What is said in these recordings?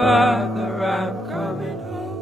mother, I'm coming home.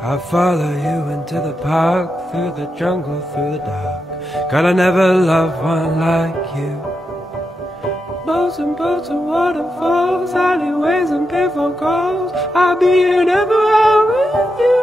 I'll follow you into the park, through the jungle, through the dark. God, I never loved one like you. Boats and boats and waterfalls, alleyways and payphone calls. I'll be here never with you.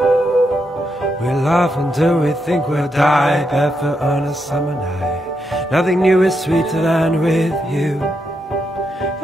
We laugh until we think we'll die, barefoot on a summer night. Nothing new is sweeter than with you.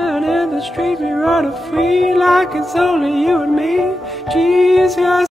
And in the street we run free like it's only you and me.